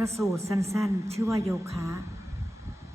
ระสูตรสั้นๆ ชื่อว่าโยคะ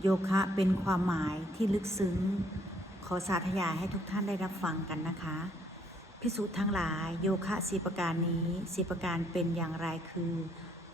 โยคะเป็นความหมายที่ลึกซึ้ง ขอสาธยายให้ทุกท่านได้รับฟังกันนะคะพิสูจน์ทั้งหลายโยคะสีประการนี้สีประการเป็นอย่างไรคือ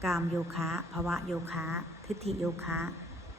กามโยคะภวะโยคะ ทิฏฐิโยคะ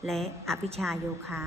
และอภิชาโยคะ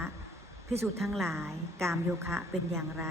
พิสูจน์ทั้งหลาย กามโยคะเป็นอย่างไร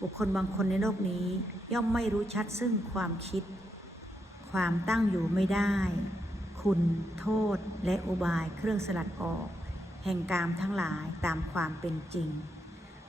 บุคคลบางคนในโลกนี้ย่อมไม่รู้ชัดซึ่งความคิด ความตั้งอยู่ไม่ได้ คุณโทษและอุบายเครื่องสลัดออก แห่งกามทั้งหลายตามความเป็นจริง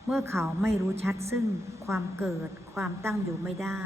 เมื่อเขาไม่รู้ชัดซึ่งความเกิดความตั้งอยู่ไม่ได้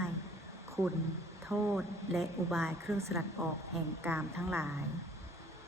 คุณโทษและอุบายเครื่องสลัดออกแห่งกามทั้งหลาย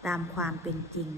ตามความเป็นจริง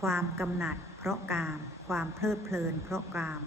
ความกำหนัดเพราะกาม ความเพลิดเพลิน เพราะกาม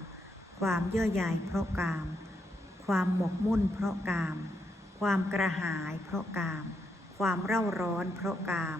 ความเย่อใยเพราะกาม ความหมกมุ่นเพราะกาม ความกระหายเพราะกาม ความเร่าร้อนเพราะกาม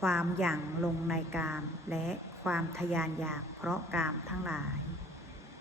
ความหยั่งลงในกาม และความทยานอยากเพราะกามทั้งหลาย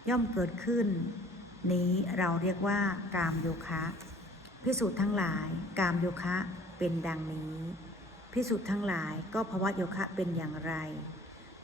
ย่อมเกิดขึ้น นี้เราเรียกว่ากามโยคะ พิสูจน์ทั้งหลาย กามโยคะเป็นดังนี้พิสูจน์ทั้งหลายก็ภวะโยคะเป็นอย่างไร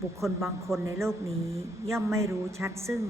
บุคคลบางคนในโลกนี้ย่อมไม่รู้ชัดซึ่ง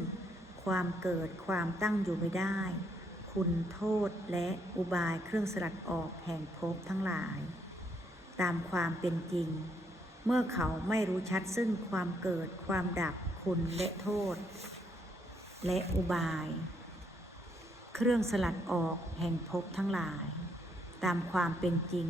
ความเกิดความตั้งอยู่ไม่ได้ คุณโทษและอุบายเครื่องสลัดออกแห่งภพทั้งหลาย ตามความเป็นจริง เมื่อเขาไม่รู้ชัดซึ่งความเกิดความดับคุณและโทษ และอุบาย เครื่องสลัดออกแห่งภพทั้งหลาย ตามความเป็นจริง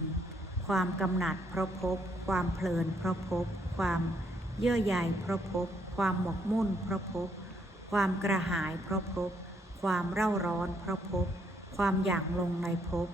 ความกำหนัดเพราะภพความเพลินเพราะภพความเยื่อใยเพราะภพความหมกมุ่นเพราะภพความกระหายเพราะภพ ความเร่าร้อนเพราะภพความอยากลงในภพ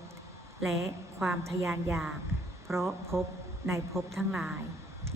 และความทยานอยาก เพราะภพในภพทั้งหลาย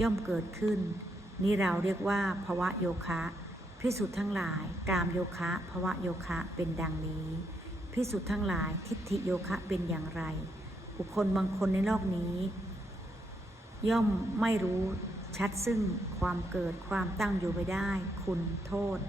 ย่อมเกิดขึ้น นี่เราเรียกว่าภวะโยคะพิสุทธ์ทั้งหลาย กามโยคะภวะโยคะเป็นดังนี้พิสุทธ์ทั้งหลายทิฏฐิโยคะเป็นอย่างไร บุคคลบางคนในโลกนี้ ย่อมไม่รู้ชัดซึ่งความเกิดความตั้งอยู่ไม่ได้ คุณโทษ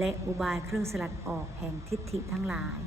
และอุบายเครื่องสลัดออกแห่งทิฏฐิทั้งหลาย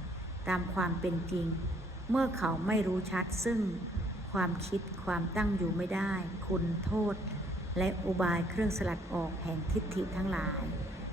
ตามความเป็นจริง เมื่อเขาไม่รู้ชัดซึ่งความคิดความตั้งอยู่ไม่ได้ คุณโทษ และอุบายเครื่องสลัดออกแห่งทิฏฐิทั้งหลาย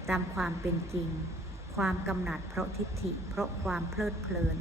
ตามความเป็นจริง ความกำหนัดเพราะทิฏฐิ เพราะความเพลิดเพลิน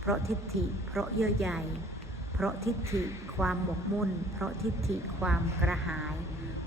เพราะทิฏฐิ เพราะเยื่อใยเพราะทิฏฐิความหมกมุ่น เพราะทิฏฐิความกระหาย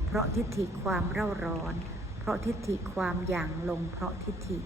เพราะทิฏฐิความเร่าร้อนเราะทิฏฐิความหยั่งลงเพราะทิฏฐิ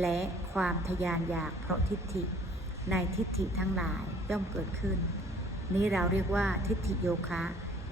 และความทยานอยากเพราะทิฏฐิ ในทิฏฐิทั้งหลายย่อมเกิดขึ้น นี้เราเรียกว่าทิฏฐิโยคะ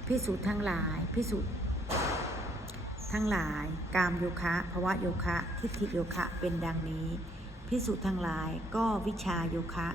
พิสูจน์ทั้งหลายพิสูจน์ทั้งหลาย กามโยคะภวะโยคะ ทิฏฐิโยคะเป็นดังนี้ พิสูจน์ทั้งหลายก็วิชาโยคะ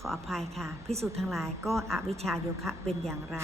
ขออภัยค่ะ พิสูจน์ทั้งหลายก็อวิชาโยคะเป็นอย่างไร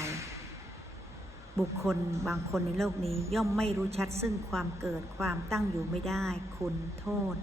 บุคคลบางคนในโลกนี้ย่อมไม่รู้ชัดซึ่งความเกิดความตั้งอยู่ไม่ได้ คุณโทษ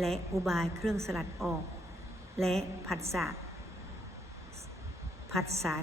และอุบายเครื่องสลัดออก และผัสสะผัสสะ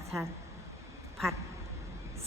ผัส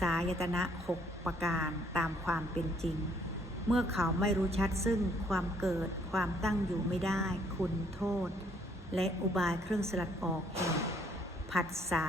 สายตนะหกประการตามความเป็นจริง เมื่อเขาไม่รู้ชัดซึ่งความเกิดความตั้งอยู่ไม่ได้ คุณโทษ และอุบายเครื่องสลัดออกแห่งผัสสา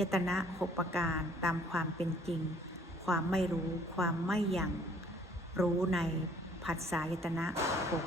ยตนะหกประการตามความเป็นจริง ความไม่รู้ ความไม่อยังรู้ในผัสสายตนะหก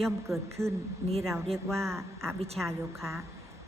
ย่อมเกิดขึ้น นี้เราเรียกว่าอาวิชาโยคะ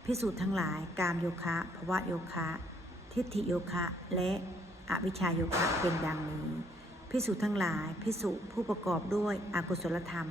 พิสูจน์ทั้งหลายกามโยคะภวะโยคะ ทิฏฐิโยคะ และอวิชาโยคะเป็นดังนี้ พิสูจน์ทั้งหลายพิสุผู้ประกอบด้วยอกุศลธรรม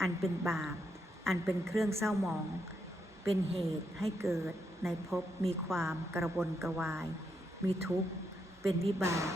อันเป็นบาป อันเป็นเครื่องเศร้าหมอง เป็นเหตุให้เกิดในภพมีความกระวนกระวาย มีทุกข์ เป็นวิบาก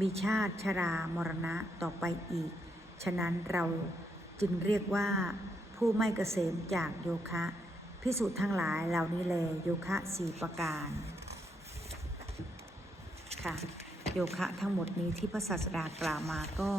มีชาติชรามรณะต่อไปอีก ฉะนั้นเราจึงเรียกว่า ผู้ไม่เกษมจากโยคะพิสูจน์ทั้งหลายเหล่านี้แลโยคะสี่ประการค่ะโยคะทั้งหมดนี้ที่พระศาสดากล่าวมาก็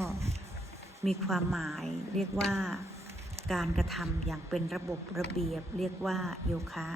มีความหมายเรียกว่า การกระทำอย่างเป็นระบบระเบียบเรียกว่าโยคะ